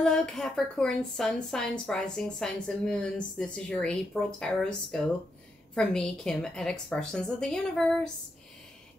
Hello, Capricorn, sun signs, rising signs, and moons. This is your April tarot scope from me, Kim, at Expressions of the Universe.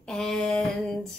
And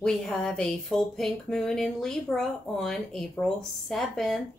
we have a full pink moon in Libra on April 7th,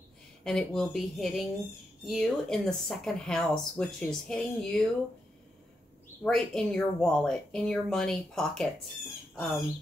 and it will be hitting you in the second house, which is hitting you right in your wallet, in your money pocket. Um,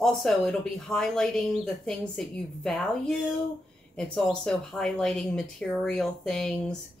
also, it'll be highlighting the things that you value it's also highlighting material things,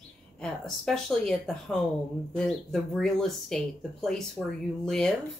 uh, especially at the home, the, the real estate, the place where you live.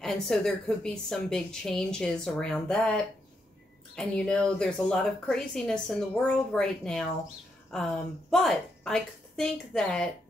And so there could be some big changes around that. And you know, there's a lot of craziness in the world right now. Um, but I think that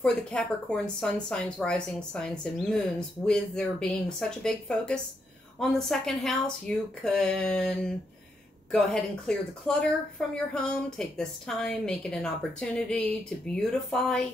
for the Capricorn sun signs, rising signs, and moons, with there being such a big focus on the second house, you can Go ahead and clear the clutter from your home. Take this time, make it an opportunity to beautify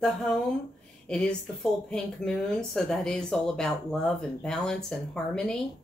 the home. It is the full pink moon, so that is all about love and balance and harmony.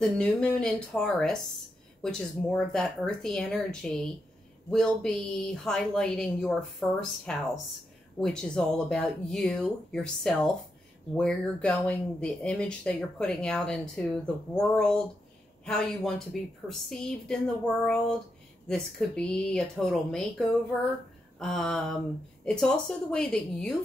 The new moon in Taurus, which is more of that earthy energy, will be highlighting your first house, which is all about you, yourself, where you're going, the image that you're putting out into the world, how you want to be perceived in the world. This could be a total makeover. Um, it's also the way that you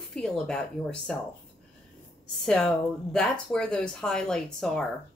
feel about yourself. So that's where those highlights are.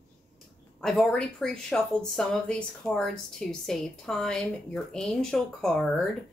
I've already pre-shuffled some of these cards to save time. Your angel card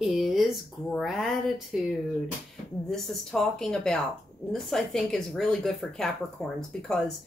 is gratitude. This is talking about, this I think is really good for Capricorns because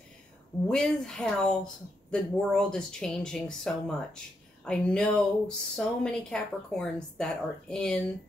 with how the world is changing so much. I know so many Capricorns that are in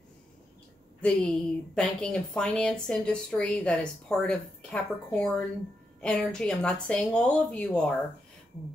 the banking and finance industry that is part of Capricorn energy. I'm not saying all of you are,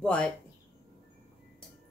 but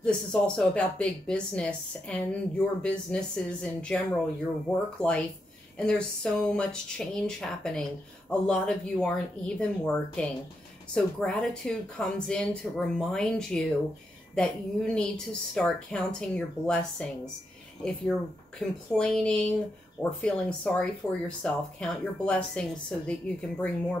this is also about big business and your businesses in general, your work life. And there's so much change happening. A lot of you aren't even working. So gratitude comes in to remind you that you need to start counting your blessings. If you're complaining or feeling sorry for yourself, count your blessings so that you can bring more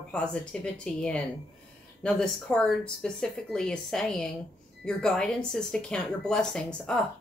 positivity in. Now, this card specifically is saying your guidance is to count your blessings. Oh,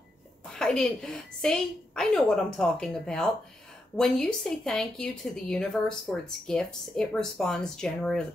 I didn't see. I know what I'm talking about. When you say thank you to the universe for its gifts, it responds gener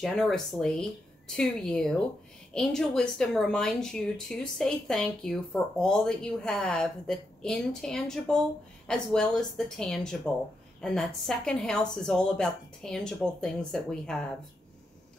generously to you. Angel wisdom reminds you to say thank you for all that you have, the intangible as well as the tangible. And that second house is all about the tangible things that we have.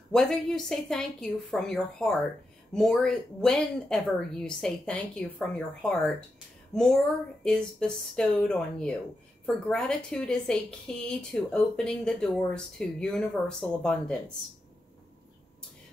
Whether you say thank you from your heart, more whenever you say thank you from your heart, more is bestowed on you. For gratitude is a key to opening the doors to universal abundance.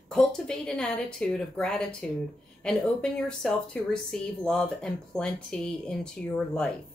Cultivate an attitude of gratitude and open yourself to receive love and plenty into your life.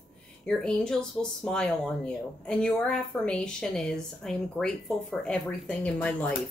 Your angels will smile on you, and your affirmation is I am grateful for everything in my life.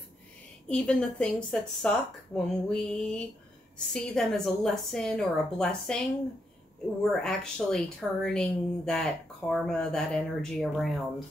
Even the things that suck, when we see them as a lesson or a blessing, we're actually turning that karma, that energy around.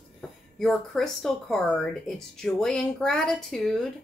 Your crystal card, it's joy and gratitude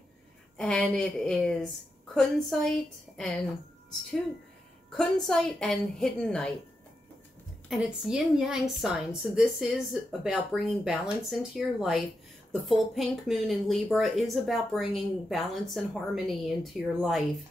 and it is Kunzite and it's two Kunzite and Hiddenite. And it's yin yang sign. So this is about bringing balance into your life. The full pink moon in Libra is about bringing balance and harmony into your life.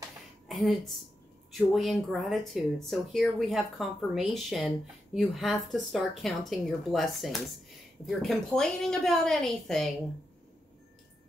And it's joy and gratitude. So here we have confirmation. You have to start counting your blessings. If you're complaining about anything,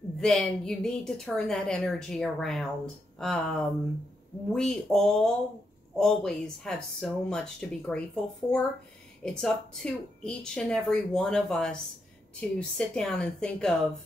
then you need to turn that energy around. Um, we all always have so much to be grateful for. It's up to each and every one of us to sit down and think of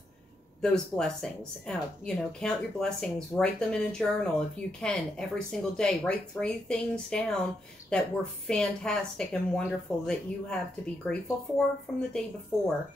those blessings. Uh, you know, count your blessings, write them in a journal if you can every single day. Write three things down that were fantastic and wonderful that you have to be grateful for from the day before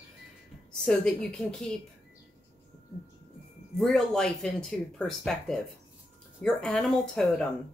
so that you can keep real life into perspective. Your animal totem.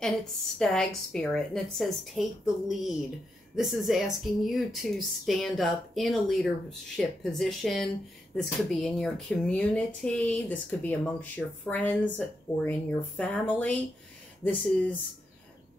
and it's stag spirit and it says take the lead. This is asking you to stand up in a leadership position. This could be in your community. This could be amongst your friends or in your family. This is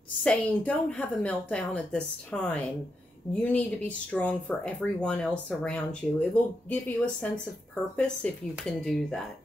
saying don't have a meltdown at this time you need to be strong for everyone else around you it will give you a sense of purpose if you can do that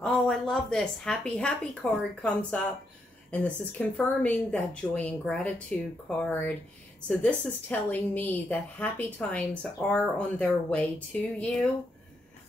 Oh, I love this. Happy, happy card comes up. And this is confirming that joy and gratitude card. So this is telling me that happy times are on their way to you.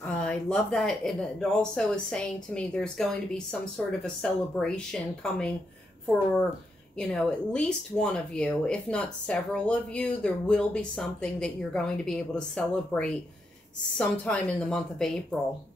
I love that. And it also is saying to me there's going to be some sort of a celebration coming for, you know, at least one of you, if not several of you. There will be something that you're going to be able to celebrate sometime in the month of April.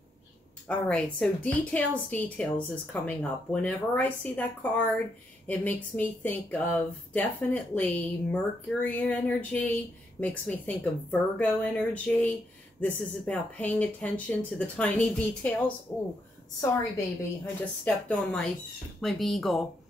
All right, so details, details is coming up. Whenever I see that card, it makes me think of definitely Mercury energy, makes me think of Virgo energy. This is about paying attention to the tiny details. Oh, sorry, baby. I just stepped on my, my beagle.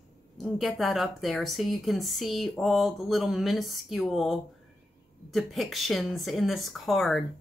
Get that up there so you can see all the little minuscule depictions in this card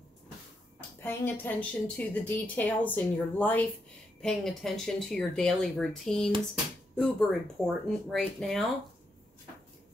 paying attention to the details in your life, paying attention to your daily routines, uber important right now.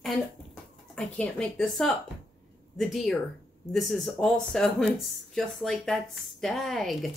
And I can't make this up. The deer. This is also, it's just like that stag.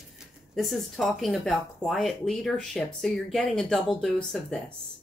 This is talking about quiet leadership. So you're getting a double dose of this.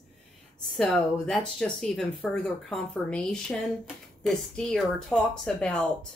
So that's just even further confirmation. This deer talks about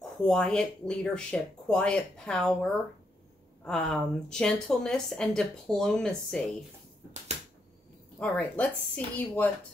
quiet leadership, quiet power, um, gentleness, and diplomacy. All right, let's see what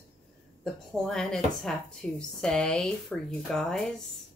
the planets have to say for you guys.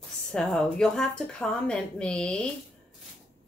So you'll have to comment me,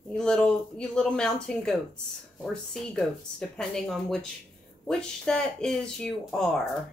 you little you little mountain goats or sea goats, depending on which which that is you are.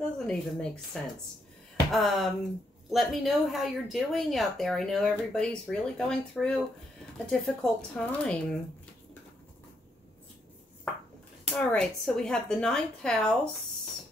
Doesn't even make sense. Um, let me know how you're doing out there. I know everybody's really going through a difficult time. All right, so we have the ninth house.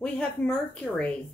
We have Mercury.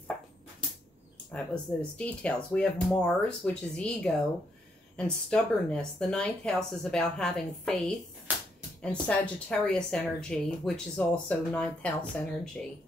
That was those details. We have Mars, which is ego and stubbornness. The ninth house is about having faith and Sagittarius energy, which is also ninth house energy.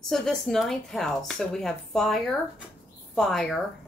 So this ninth house, so we have fire, fire,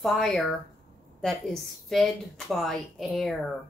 fire that is fed by air.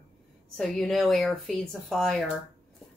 So you know air feeds a fire.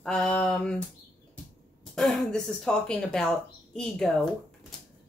Um, this is talking about ego.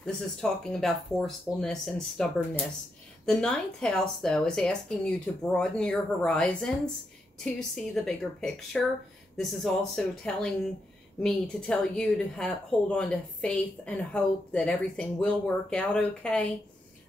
This is talking about forcefulness and stubbornness. The ninth house, though, is asking you to broaden your horizons to see the bigger picture. This is also telling me to tell you to have, hold on to faith and hope that everything will work out okay.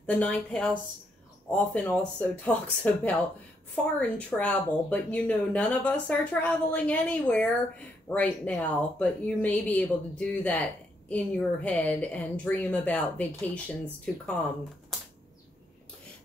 The ninth house often also talks about foreign travel, but you know none of us are traveling anywhere right now, but you may be able to do that in your head and dream about vacations to come.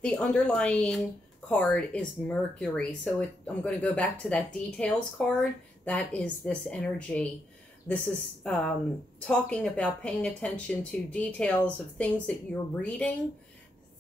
The underlying card is Mercury. So it, I'm going to go back to that details card. That is this energy. This is um, talking about paying attention to details of things that you're reading,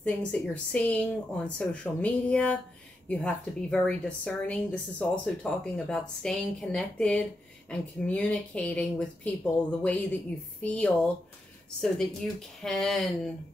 things that you're seeing on social media. You have to be very discerning. This is also talking about staying connected and communicating with people the way that you feel so that you can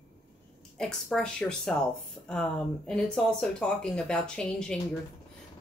express yourself. Um, and it's also talking about changing your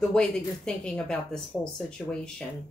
the way that you're thinking about this whole situation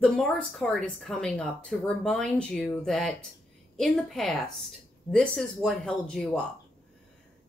the Mars card is coming up to remind you that in the past, this is what held you up.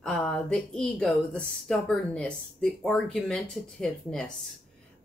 Uh, the ego, the stubbornness, the argumentativeness,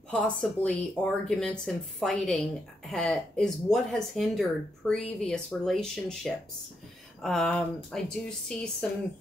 possibly arguments and fighting is what has hindered previous relationships. Um, I do see some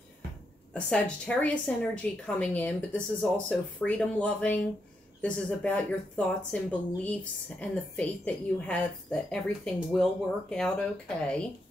a Sagittarius energy coming in, but this is also freedom loving this is about your thoughts and beliefs and the faith that you have that everything will work out okay.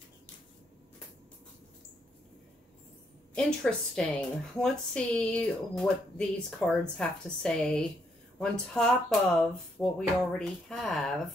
Interesting. Let's see what these cards have to say on top of what we already have.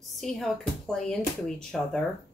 See how it could play into each other.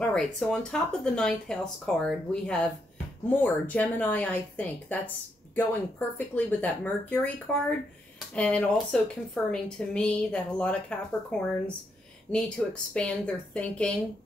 All right, so on top of the ninth house card, we have more Gemini, I think. That's going perfectly with that Mercury card and also confirming to me that a lot of Capricorns need to expand their thinking,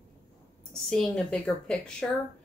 seeing a bigger picture.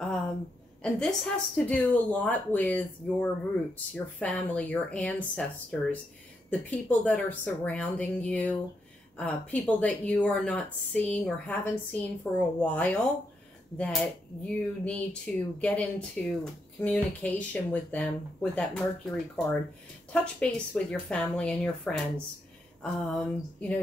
Um, and this has to do a lot with your roots, your family, your ancestors, the people that are surrounding you, uh, people that you are not seeing or haven't seen for a while that you need to get into communication with them with that Mercury card. Touch base with your family and your friends. Um, you know,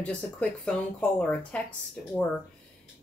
just a quick phone call or a text or,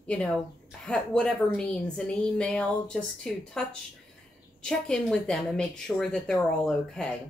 you know, whatever means, an email, just to touch, check in with them and make sure that they're all okay.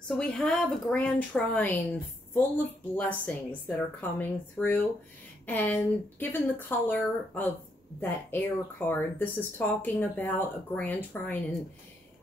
So we have a grand trine full of blessings that are coming through. And given the color of that air card. This is talking about a grand trine and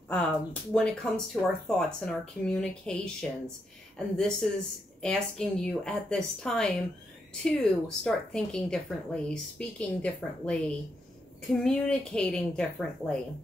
um, when it comes to our thoughts and our communications. And this is asking you at this time to start thinking differently, speaking differently, communicating differently.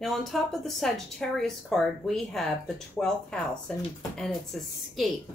Now on top of the Sagittarius card, we have the 12th house and, and it's escape.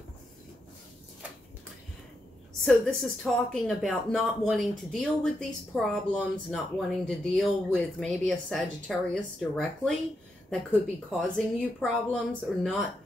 So this is talking about not wanting to deal with these problems, not wanting to deal with maybe a Sagittarius directly that could be causing you problems or not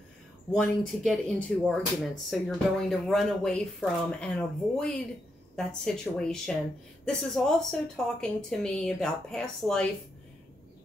wanting to get into arguments. So you're going to run away from and avoid that situation. This is also talking to me about past life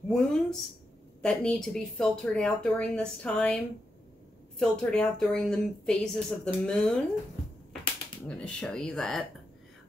wounds that need to be filtered out during this time, filtered out during the phases of the moon I'm going to show you that.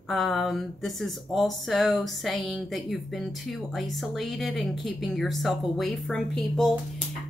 Um, this is also saying that you've been too isolated and keeping yourself away from people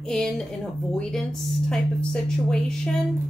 in an avoidance type of situation.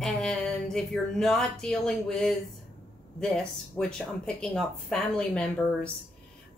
And if you're not dealing with this, which I'm picking up family members,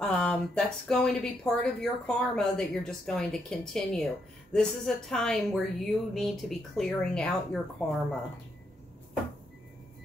um, that's going to be part of your karma that you're just going to continue. This is a time where you need to be clearing out your karma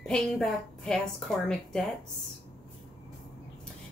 paying back past karmic debts.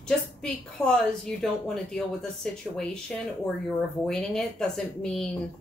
Just because you don't want to deal with a situation or you're avoiding it doesn't mean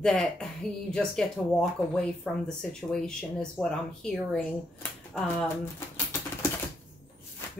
that you just get to walk away from the situation is what I'm hearing. Um,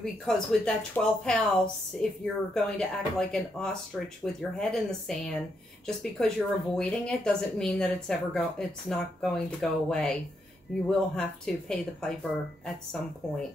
because with that 12th house, if you're going to act like an ostrich with your head in the sand, just because you're avoiding it doesn't mean that it's ever go it's not going to go away you will have to pay the piper at some point.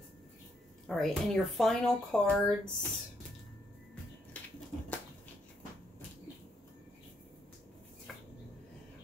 All right, and your final cards.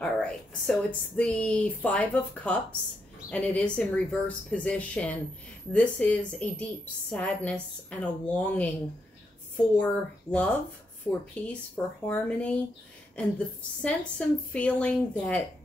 All right, so it's the Five of Cups, and it is in reverse position. This is a deep sadness and a longing for love, for peace, for harmony, and the sense and feeling that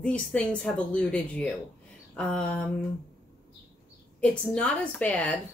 these things have eluded you. Um, it's not as bad.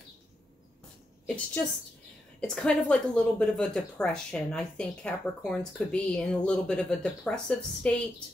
It's just, it's kind of like a little bit of a depression. I think Capricorns could be in a little bit of a depressive state,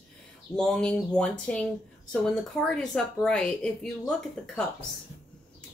longing, wanting. So when the card is upright, if you look at the cups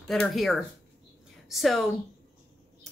that are here, so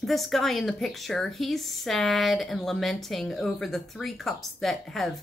this guy in the picture, he's sad and lamenting over the three cups that have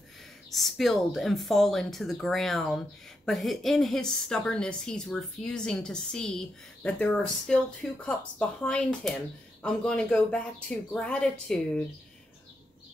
spilled and fallen to the ground. But in his stubbornness, he's refusing to see that there are still two cups behind him. I'm going to go back to gratitude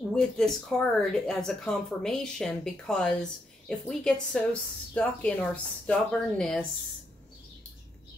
with this card as a confirmation because if we get so stuck in our stubbornness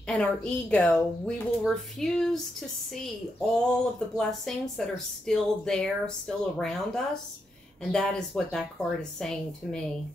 and our ego, we will refuse to see all of the blessings that are still there, still around us. And that is what that card is saying to me.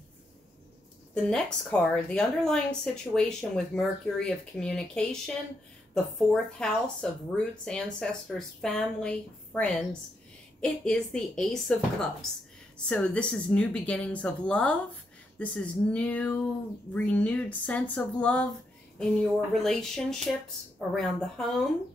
The next card, the underlying situation with Mercury of communication, the fourth house of roots, ancestors, family, friends. It is the Ace of Cups. So this is new beginnings of love. This is new, renewed sense of love in your relationships around the home.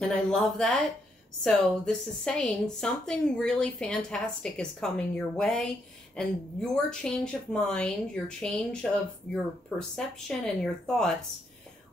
And I love that. So this is saying something really fantastic is coming your way And your change of mind, your change of your perception and your thoughts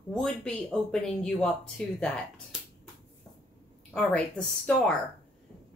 would be opening you up to that. All right, the star.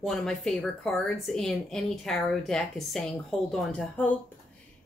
One of my favorite cards in any tarot deck is saying hold on to hope,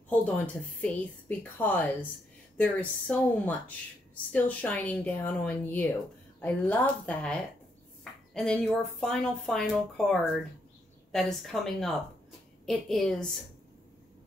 hold on to faith, because there is so much still shining down on you. I love that. And then your final, final card that is coming up. It is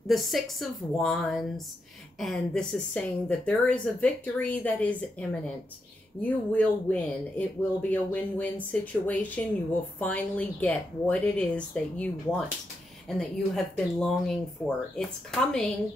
the Six of Wands. And this is saying that there is a victory that is imminent. You will win. It will be a win-win situation. You will finally get what it is that you want and that you have been longing for. It's coming.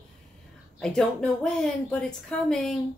I don't know when, but it's coming.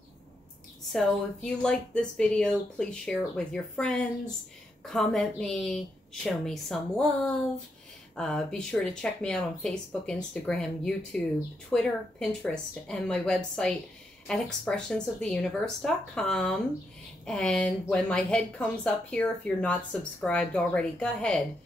So if you liked this video, please share it with your friends comment me, show me some love. Uh, be sure to check me out on Facebook, Instagram, YouTube, Twitter, Pinterest, and my website at expressionsoftheuniverse.com. And when my head comes up here, if you're not subscribed already, go ahead,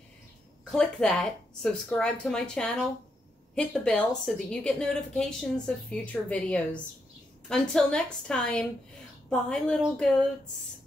click that, subscribe to my channel, hit the bell so that you get notifications of future videos. Until next time, bye little goats.